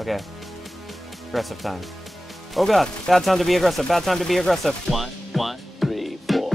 Okay. Aggressive time. Oh god, bad time to be aggressive, bad time to be aggressive. One, one, three, four.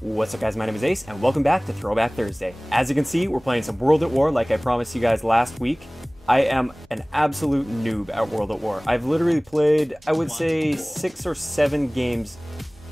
What's up guys, my name is Ace, and welcome back to Throwback Thursday. As you can see, we're playing some World at War like I promised you guys last week. I am an absolute noob at World at War. I've literally played, I would say, six or seven games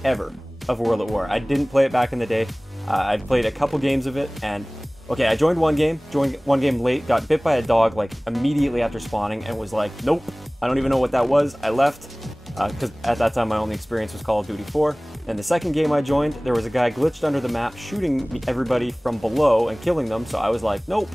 ever of World at War. I didn't play it back in the day. Uh, I'd played a couple games of it, and okay, I joined one game, joined one game late, got bit by a dog like immediately after spawning, and was like, nope, I don't even know what that was. I left because uh, at that time my only experience was Call of Duty 4. And the second game I joined, there was a guy glitched under the map shooting everybody from below and killing them, so I was like, nope,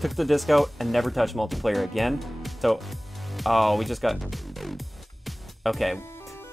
took the disc out and never touched multiplayer again. So, oh, we just got... Okay,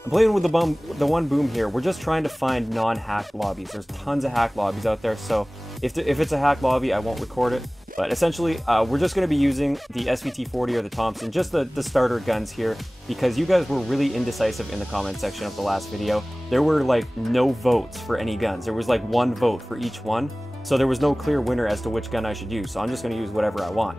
I'm playing with the, bum, the one boom here. We're just trying to find non-hacked lobbies. There's tons of hacked lobbies out there, so if, the, if it's a hack lobby, I won't record it. But essentially, uh, we're just going to be using the SVT-40 or the Thompson, just the, the starter guns here, because you guys were really indecisive in the comment section of the last video. There were like no votes for any guns. There was like one vote for each one, so there was no clear winner as to which gun I should use, so I'm just going to use whatever I want.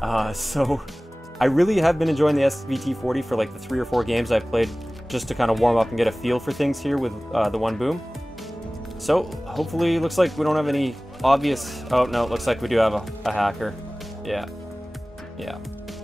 Uh, so I really have been enjoying the SVT-40 for like the three or four games I've played just to kind of warm up and get a feel for things here with uh, the one boom. So hopefully, looks like we don't have any obvious... Oh, no, looks like we do have a, a hacker. Yeah. Yeah.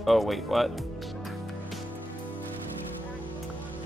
Oh, wait, what?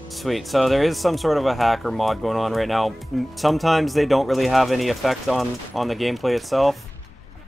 Sweet, so there is some sort of a hacker mod going on right now. Sometimes they don't really have any effect on, on the gameplay itself.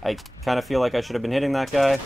I kind of feel like I should have been hitting that guy.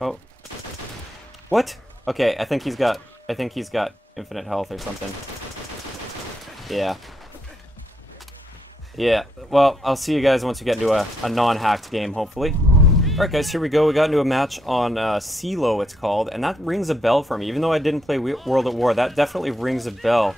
Oh. What? Okay, I think he's got... I think he's got infinite health or something. Yeah. Yeah, well, I'll see you guys once we get into a, a non-hacked game, hopefully. Alright guys, here we go. We got into a match on uh, Seelow, it's called, and that rings a bell for me. Even though I didn't play World at War, that definitely rings a bell.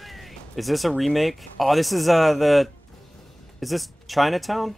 Is this a remake? Oh, this is uh, the... Is this Chinatown?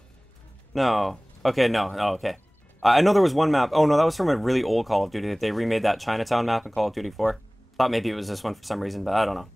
No. Okay, no. Oh, okay. I know there was one map. Oh, no, that was from a really old Call of Duty. That they remade that Chinatown map in Call of Duty 4. Thought maybe it was this one for some reason, but I don't know.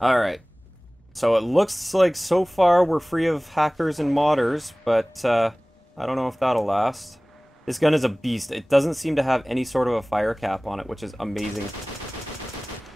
Alright. So it looks like so far we're free of hackers and modders, but uh, I don't know if that'll last. This gun is a beast. It doesn't seem to have any sort of a fire cap on it, which is amazing.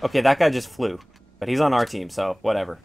Okay, that guy just flew. But he's on our team, so whatever.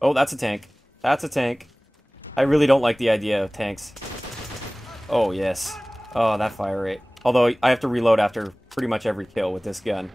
Oh, that's a tank. That's a tank. I really don't like the idea of tanks. Oh, yes. Oh, that fire rate. Although, I have to reload after pretty much every kill with this gun.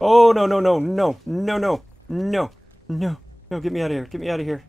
Oh, no, no, no, no, no, no, no, no. No, get me out of here. Get me out of here.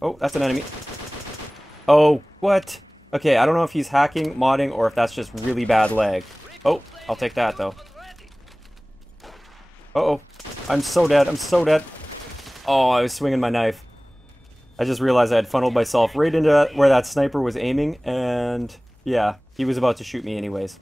Oh, that's an enemy. Oh, what? Okay, I don't know if he's hacking, modding, or if that's just really bad lag. Oh, I'll take that, though. Uh-oh. I'm so dead. I'm so dead. Oh, I was swinging my knife. I just realized I had funneled myself right into where that sniper was aiming, and yeah, he was about to shoot me anyways.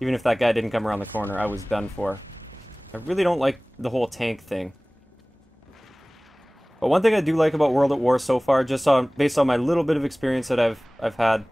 Even if that guy didn't come around the corner, I was done for. I really don't like the whole tank thing. But one thing I do like about World at War so far, just on based on my little bit of experience that I've I've had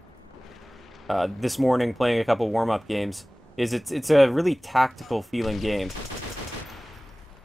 uh, this morning playing a couple warm-up games, is it's it's a really tactical feeling game.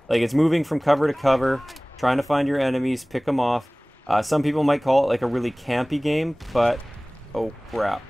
Like it's moving from cover to cover, trying to find your enemies, pick them off. Uh, some people might call it like a really campy game, but oh crap,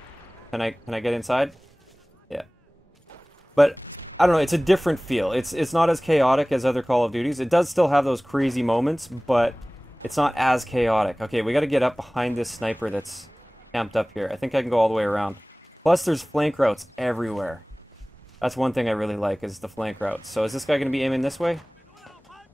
can I can I get inside? Yeah, but I don't know, it's a different feel. It's it's not as chaotic as other Call of Duties. It does still have those crazy moments, but it's not as chaotic. Okay, we gotta get up behind this sniper that's camped up here. I think I can go all the way around. Plus, there's flank routes everywhere. That's one thing I really like, is the flank routes. So is this guy gonna be aiming this way?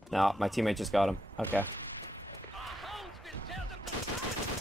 No, my teammate just got him. Okay.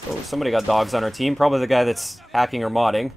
Oh, somebody got dogs on our team. Probably the guy that's hacking or modding.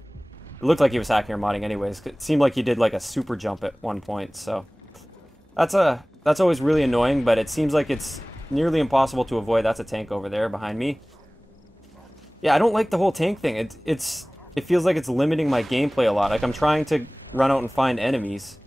It looked like he was hacking or modding anyways. It seemed like he did like a super jump at one point, so... That's a that's always really annoying, but it seems like it's nearly impossible to avoid. That's a tank over there behind me. Yeah, I don't like the whole tank thing. It, it's it feels like it's limiting my gameplay a lot. Like I'm trying to run out and find enemies,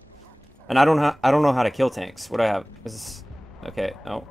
and I don't I don't know how to kill tanks. What do I have? Is this okay? Oh,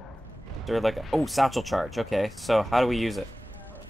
they're like a, oh satchel charge. Okay, so how do we use it?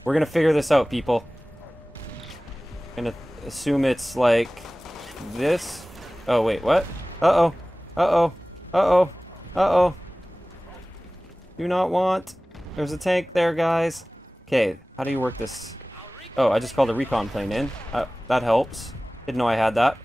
We're gonna figure this out, people. Gonna assume it's like this. Oh, wait, what? Uh-oh. Uh-oh. Uh-oh. Uh-oh. Do not want. There's a tank there, guys. Okay, how do you work this? Oh, I just called a recon plane in. Uh, that helps. Didn't know I had that.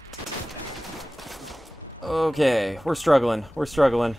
Okay, we're struggling. We're struggling.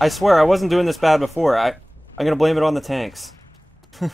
I swear, I wasn't doing this bad before. I, I'm gonna blame it on the tanks. I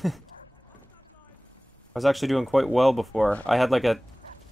was actually doing quite well before. I had like a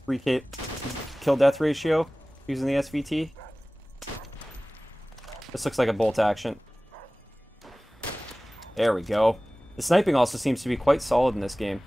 3k kill death ratio using the SVT. This looks like a bolt action. There we go. The sniping also seems to be quite solid in this game.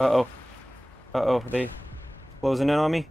Uh-oh. Uh-oh, they closing in on me?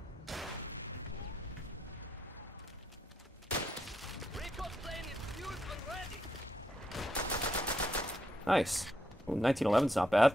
Nice. Ooh, 1911's not bad.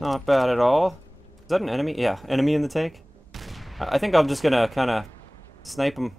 Not bad at all. Is that an enemy? Yeah, enemy in the tank. I think I'm just gonna kind of snipe him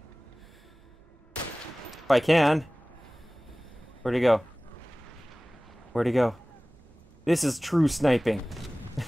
if I can. Where'd he go? Where'd he go? This is true sniping.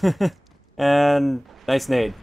and nice nade.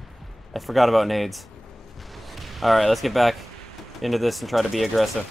I forgot about nades. Alright, let's get back into this and try to be aggressive.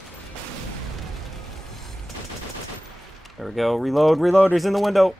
There we go. Reload, reload. He's in the window.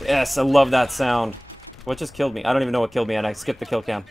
Yes, I love that sound. What just killed me? I don't even know what killed me, and I skipped the kill cam.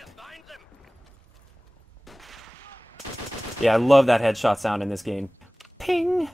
Yeah, I love that headshot sound in this game. Ping!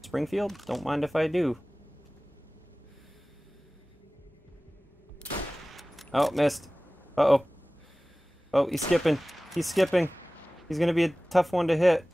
Springfield? Don't mind if I do. Oh, missed. Uh-oh. Oh, he's skipping. He's skipping. He's gonna be a tough one to hit.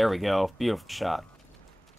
There we go. Beautiful shot.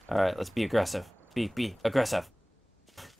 Alright, let's be aggressive. Be, be aggressive.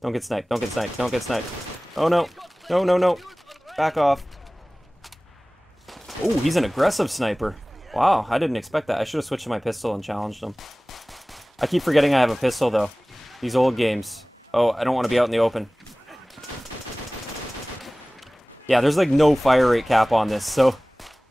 don't get sniped. Don't get sniped. Don't get sniped. Oh, no. No, no, no. Back off. Oh, he's an aggressive sniper. Wow, I didn't expect that. I should have switched to my pistol and challenged him. I keep forgetting I have a pistol, though. These old games. Oh, I don't want to be out in the open. Yeah, there's like no fire rate cap on this, so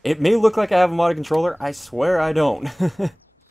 it may look like I have a modded controller. I swear I don't.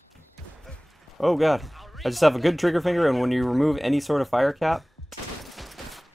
oh god. I just have a good trigger finger, and when you remove any sort of fire cap,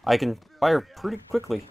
I can fire pretty quickly.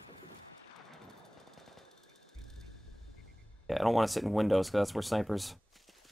Yeah, I don't want to sit in windows, because that's where snipers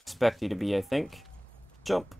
expect you to be, I think. Jump.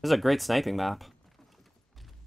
This is a great sniping map.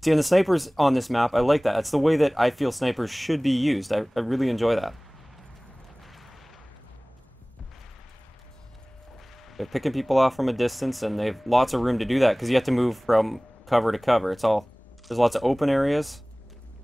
See, and the snipers on this map, I like that. That's the way that I feel snipers should be used. I, I really enjoy that. They're picking people off from a distance, and they have lots of room to do that, because you have to move from cover to cover. It's all... There's lots of open areas,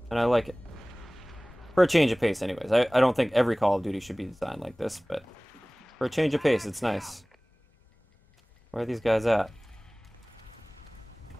and I like it. For a change of pace, anyways. I, I don't think every Call of Duty should be designed like this, but for a change of pace, it's nice. Where are these guys at?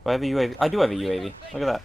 Do I have a UAV? I do have a UAV. Look at that.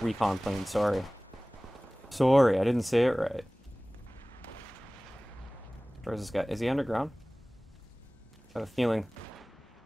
Recon plane, sorry. Sorry, I didn't say it right. Where's this guy? Is he underground? I have a feeling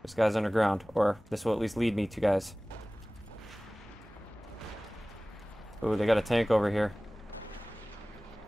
this guy's underground, or this will at least lead me to guys. Oh, they got a tank over here.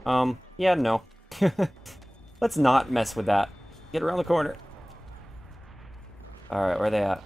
Um, yeah, no. Let's not mess with that. Get around the corner. Alright, where are they at?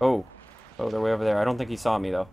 Oh. Oh, they're way over there. I don't think he saw me, though.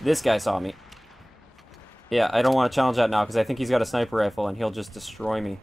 This guy saw me. Yeah, I don't want to challenge that now, because I think he's got a sniper rifle, and he'll just destroy me.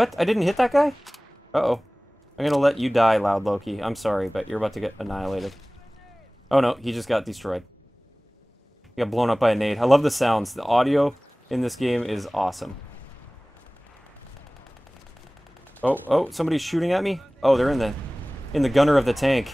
What? I didn't hit that guy? Uh-oh. I'm gonna let you die, Loud Loki. I'm sorry, but you're about to get annihilated. Oh no, he just got destroyed. He got blown up by a nade. I love the sounds. The audio in this game is awesome. Oh, oh, somebody's shooting at me? Oh, they're in the in the gunner of the tank.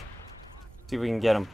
See if we can get them.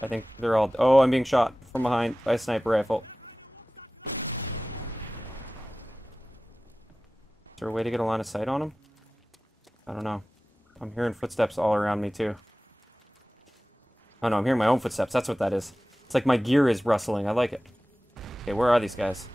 I think they're all... Oh, I'm being shot from behind by a sniper rifle. There a way to get a line of sight on him? I don't know. I'm hearing footsteps all around me, too. Oh no, I'm hearing my own footsteps. That's what that is. It's like my gear is rustling. I like it. Okay, where are these guys?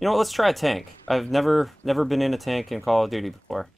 You know what? Let's try a tank. I've never never been in a tank in Call of Duty before.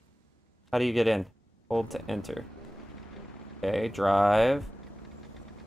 How do you get in? Hold to enter. Okay, drive.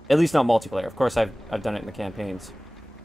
At least not multiplayer. Of course, I've, I've done it in the campaigns.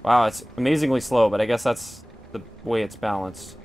Wow, it's amazingly slow, but I guess that's the way it's balanced.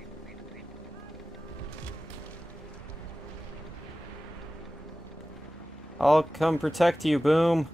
I'll come protect you, boom.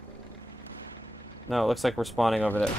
No, it looks like we're spawning over there.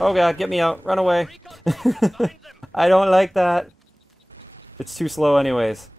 Oh god, get me out. Run away. I don't like that. It's too slow anyways.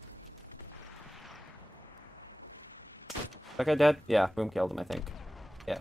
That guy dead? Yeah, boom killed him, I think. Yeah.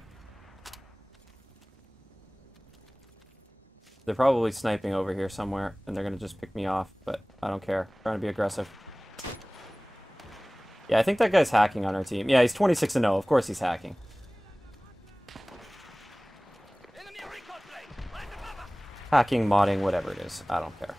They're probably sniping over here somewhere, and they're gonna just pick me off, but I don't care. I'm trying to be aggressive. Yeah, I think that guy's hacking on our team. Yeah, he's 26 0. Of course he's hacking. Hacking, modding, whatever it is. I don't care.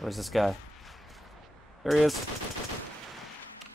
Where's this guy? There he is.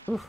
Whew.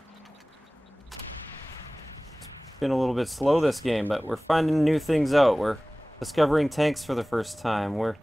It's been a little bit slow this game, but we're finding new things out. We're discovering tanks for the first time. We're...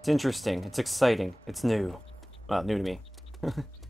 It's interesting. It's exciting. It's new. Well, new to me.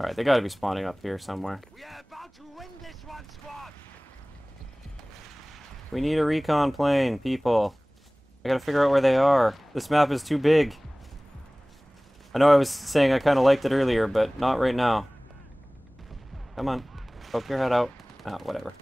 Alright, they gotta be spawning up here somewhere. We are about to win this one, squad. We need a recon plane, people. I gotta figure out where they are. This map is too big. I know I was saying I kind of liked it earlier, but not right now. Come on. Poke your head out. Ah, whatever.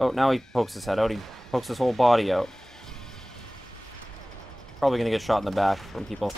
Oh, now he pokes his head out. He pokes his whole body out. Probably gonna get shot in the back from people.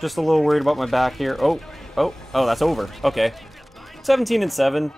Just a little worried about my back here. Oh, oh, oh, that's over. Okay. 17 and 7.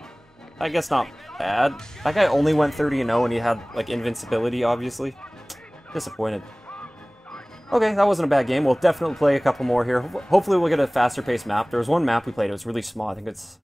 I guess not bad. That guy only went 30 and 0 and he had, like, invincibility, obviously. Disappointed. Okay, that wasn't a bad game. We'll definitely play a couple more here. Hopefully we'll get a faster paced map. There was one map we played. It was really small. I think it's...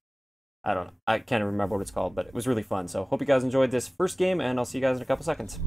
I don't know. I can't remember what it's called, but it was really fun. So hope you guys enjoyed this first game, and I'll see you guys in a couple seconds.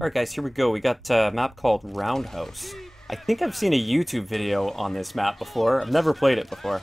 Alright guys, here we go. We got a map called Roundhouse. I think I've seen a YouTube video on this map before. I've never played it before.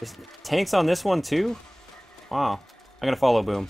There's tanks on this one too? Wow. I'm gonna follow Boom.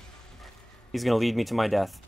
He's gonna lead me to my death.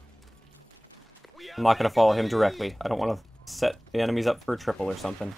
I'm not gonna follow him directly. I don't want to set the enemies up for a triple or something.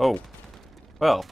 Oh. Well.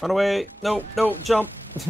Run away! No, no, jump!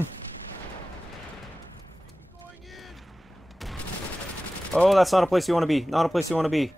oh, that's not a place you want to be. Not a place you want to be.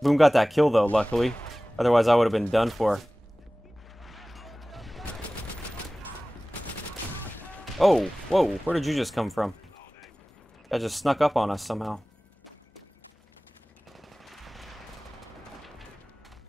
Boom got that kill though, luckily. Otherwise I would have been done for. Oh, whoa, where did you just come from? That just snuck up on us somehow.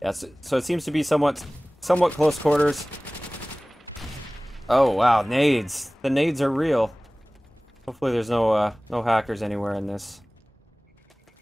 Yeah, so, so it seems to be somewhat, somewhat close quarters. Oh, wow, nades. The nades are real. Hopefully there's no, uh, no hackers anywhere in this.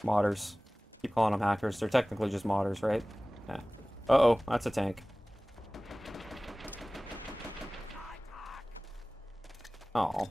Modders. Keep calling them hackers. They're technically just modders, right? Yeah. Uh-oh, that's a tank. Oh.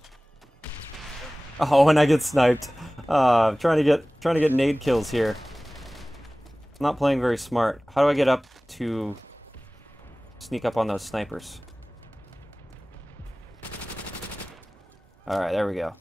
Oh, and I get sniped. Uh, trying to get trying to get nade kills here. Not playing very smart. How do I get up to sneak up on those snipers? Alright, there we go.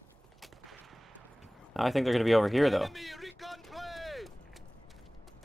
Now I think they're going to be over here, though. Enemy recon plane.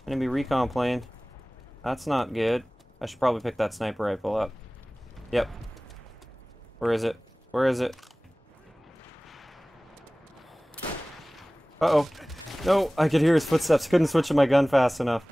Enemy recon plane. That's not good. I should probably pick that sniper rifle up. Yep. Where is it? Where is it? Uh-oh. No, I could hear his footsteps. Couldn't switch to my gun fast enough.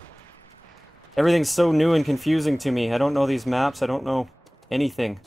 Everything's so new and confusing to me. I don't know these maps. I don't know anything.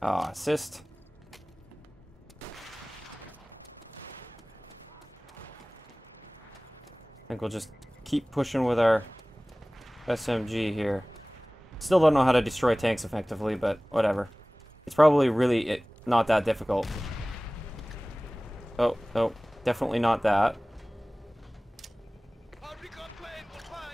Ah, assist. Think we'll just keep pushing with our SMG here. Still don't know how to destroy tanks effectively, but whatever. It's probably really it, not that difficult. Oh, no, definitely not that.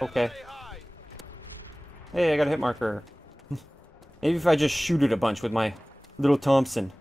Okay. Hey, I got a hit marker. Maybe if I just shoot it a bunch with my little Thompson.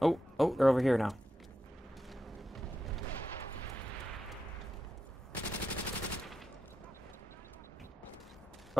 Oh, oh, they're over here now.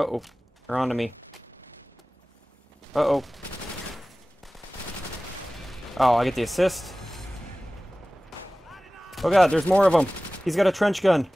Uh-oh. They're onto me. Uh-oh. Oh, I get the assist. Oh god, there's more of them. He's got a trench gun.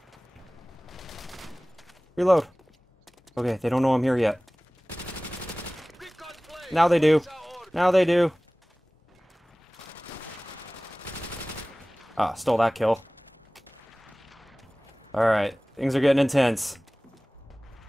Reload. Okay, they don't know I'm here yet. Now they do. Now they do. Ah, stole that kill. Alright, things are getting intense.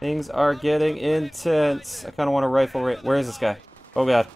Things are getting intense. I kind of want a rifle. Where is this guy? Oh, God.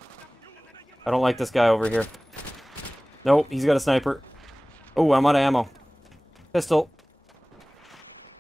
I don't like this guy over here. Nope, he's got a sniper. Oh, I'm out of ammo. Pistol.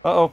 Uh-oh.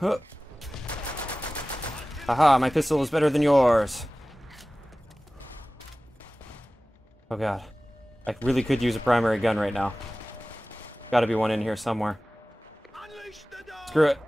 Huh. Aha, my pistol is better than yours. Oh god. I really could use a primary gun right now. Gotta be one in here somewhere. Screw it.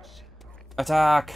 Attack!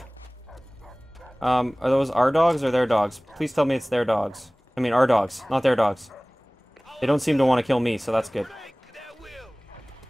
Um, are those our dogs or their dogs? Please tell me it's their dogs. I mean, our dogs, not their dogs. They don't seem to want to kill me, so that's good.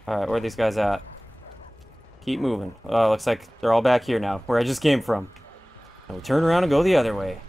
Alright, where are these guys at? Keep moving. Uh, looks like they're all back here now, where I just came from. Now we turn around and go the other way.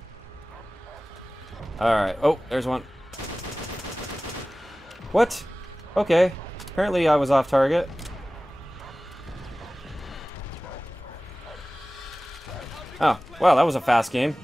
Alright. Oh, there's one. What? Okay. Apparently I was off target. Oh, wow, that was a fast game.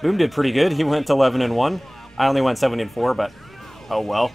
Boom did pretty good. He went 11 and 1. I only went 7 and 4, but oh well.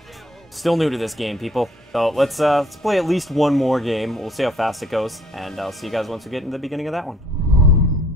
Still new to this game, people. So let's uh, let's play at least one more game. We'll see how fast it goes, and I'll see you guys once we get into the beginning of that one.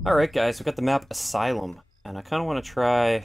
All right, guys, we got the map Asylum, and I kind of want to try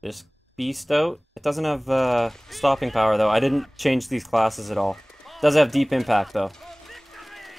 this Beast out. It doesn't have uh, stopping power though. I didn't change these classes at all. It does have deep impact though.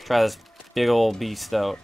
Try this big old Beast out.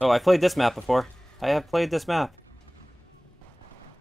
Oh, I played this map before. I have played this map.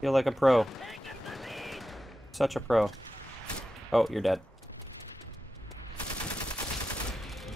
Feel like a pro. Such a pro. Oh, you're dead.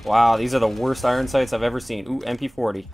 Wow, these are the worst iron sights I've ever seen. Ooh, MP40.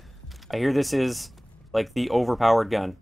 I hear this is like the overpowered gun.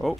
Oh.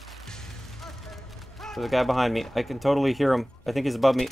There's a guy behind me. I can totally hear him. I think he's above me.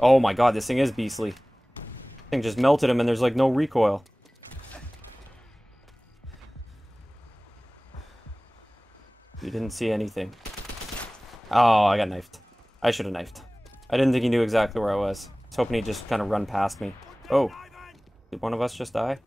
Oh my god, this thing is beastly. Thing just melted him and there's like no recoil. You didn't see anything. Oh, I got knifed. I should have knifed. I didn't think he knew exactly where I was. I was hoping he'd just kind of run past me. Oh. Did one of us just die?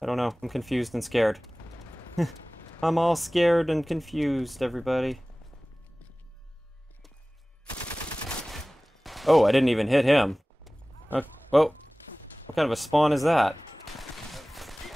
I don't know. I'm confused and scared. I'm all scared and confused, everybody. Oh, I didn't even hit him. Okay. Whoa. What kind of a spawn is that?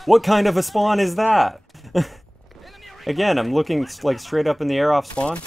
What kind of a spawn is that? Again, I'm looking like straight up in the air off spawn.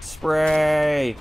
Spray!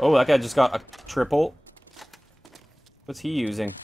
Oh, that guy just got a triple. What's he using?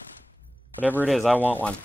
Whatever it is, I want one.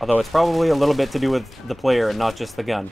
Although it's probably a little bit to do with the player and not just the gun.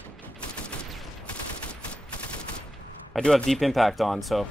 I do have deep impact on, so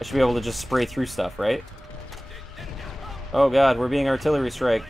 I should be able to just spray through stuff, right? Oh god, we're being artillery strike.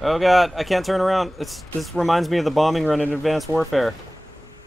Oh god, I can't turn around. It's, this reminds me of the bombing run in Advanced Warfare.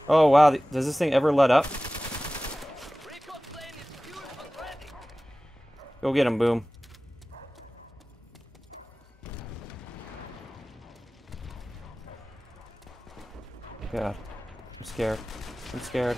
Oh wow, does this thing ever let up? Go get him, Boom. God, I'm scared. I'm scared.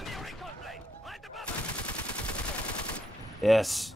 Yes.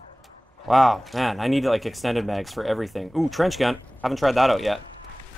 Wow, man, I need like extended mags for everything. Ooh, trench gun. Haven't tried that out yet.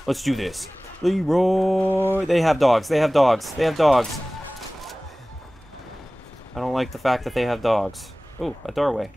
Let's do this. Leroy! They have dogs. They have dogs. They have dogs. I don't like the fact that they have dogs. Ooh, a doorway.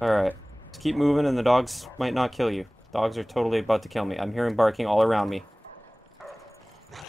Alright. Keep moving and the dogs might not kill you. Dogs are totally about to kill me. I'm hearing barking all around me.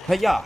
Hiya!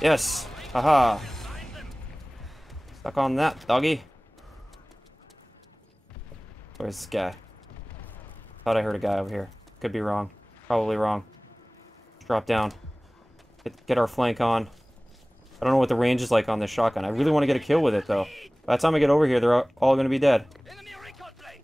Yes! Haha! Stuck on that, doggy. Where's this guy? Thought I heard a guy over here. Could be wrong. Probably wrong. Drop down. Get, get our flank on. I don't know what the range is like on this shotgun. I really want to get a kill with it, though. By the time I get over here, they're all going to be dead.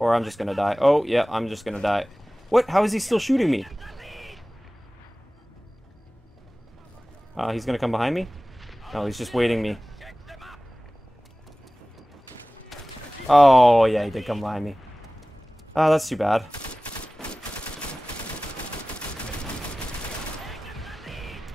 Or I'm just going to die. Oh, yeah, I'm just going to die. What? How is he still shooting me? Uh, he's to come behind me? No, he's just waiting me. Oh, yeah, he did come behind me. Oh, that's too bad.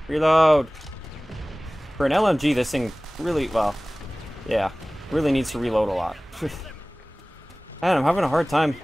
Reload. For an LMG, this thing really, well, yeah, really needs to reload a lot. Man, I'm having a hard time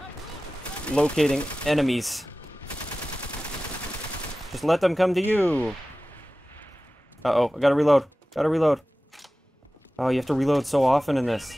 locating enemies. Just let them come to you. Uh-oh, I gotta reload. Gotta reload. Oh, you have to reload so often in this.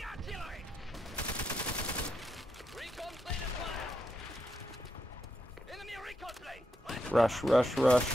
Rush, rush, rush.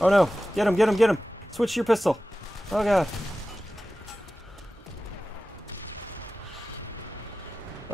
Oh no! Get him, get him, get him! Switch your pistol! Oh god.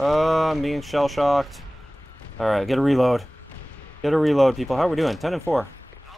Uh, oh, I'm being shell shocked. Alright, get a reload. Get a reload, people. How are we doing? 10 and 4.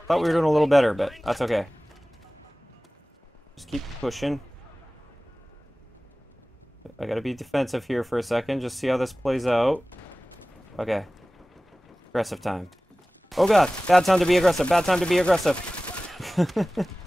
Thought we were doing a little better, but that's okay. Just keep pushing. I gotta be defensive here for a second, just see how this plays out. Okay. Aggressive time. Oh god, bad time to be aggressive, bad time to be aggressive.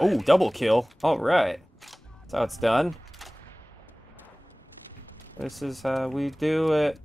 Oh, double kill. Alright. That's how it's done. This is how we do it.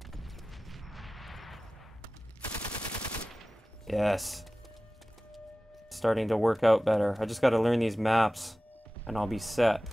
Yes. Starting to work out better. I just gotta learn these maps and I'll be set.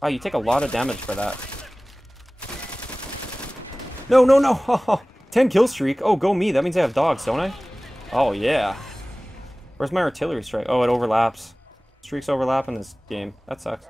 Wow, you take a lot of damage for that. No, no, no! Oh, 10 kill streak. Oh, go me. That means I have dogs, don't I? Oh, yeah. Where's my artillery strike? Oh, it overlaps. Streaks overlap in this game. That sucks.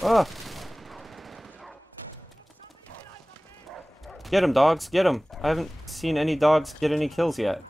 Ah! Get him, dogs. Get him. I haven't seen any dogs get any kills yet.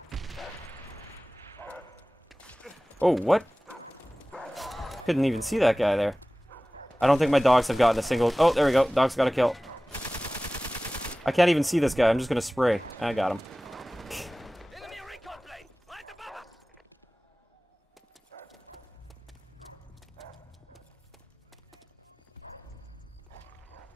Oh, what? Couldn't even see that guy there. I don't think my dogs have gotten a single... Oh, there we go. Dogs got a kill. I can't even see this guy. I'm just gonna spray. I got him. Enemy recon plane! Right above us!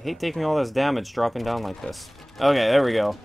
I hate taking all this damage dropping down like this. Okay, there we go.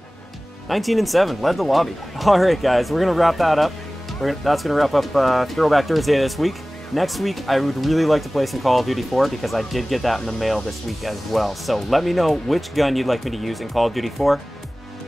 19 and 7, led the lobby. Alright guys, we're gonna wrap that up. Gonna, that's gonna wrap up uh, Throwback Thursday this week. Next week, I would really like to play some Call of Duty 4 because I did get that in the mail this week as well. So let me know which gun you'd like me to use in Call of Duty 4.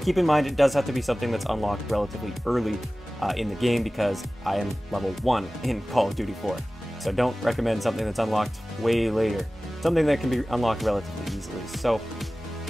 Keep in mind, it does have to be something that's unlocked relatively early uh, in the game because I am level 1 in Call of Duty 4. So don't recommend something that's unlocked way later. Something that can be unlocked relatively easily. So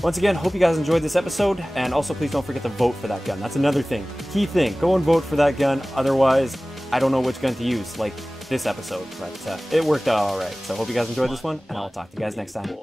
once again, hope you guys enjoyed this episode, and also please don't forget to vote for that gun. That's another thing. Key thing, go and vote for that gun, otherwise I don't know which gun to use, like this episode, but uh, it worked out alright. So hope you guys enjoyed this one, and I'll talk to you guys next time.